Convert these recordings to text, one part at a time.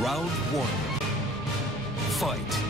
Round one. Fight.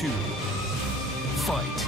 Two. Fight.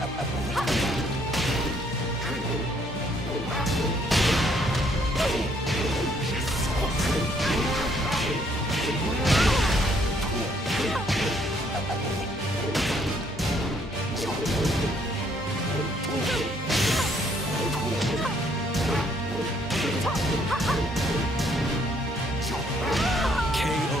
KO.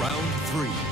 Round three.